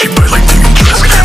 She bite like demon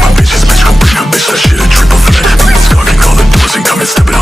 My bitch is bitch, gon' bring bitch That shit a triple threat Bring scarfing all the doors And come and step it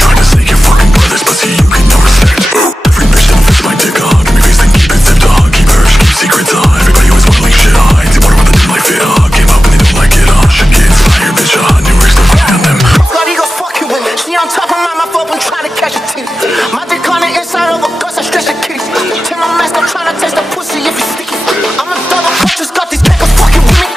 tryna snake your fucking brother's pussy You get no respect Every bitch that fits my dick on Give me. Face, then keep it zipped on Keep her, keep secrets on Everybody always want shit on They wonder what they didn't like Came up and they don't like it on Should get inspired, bitch, on New Rick's the on them Bloody goes fucking women She on top of my, my phone Trying to catch a teeth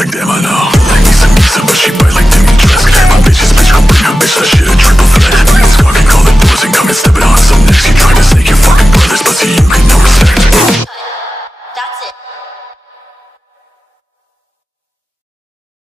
like, damn, I know.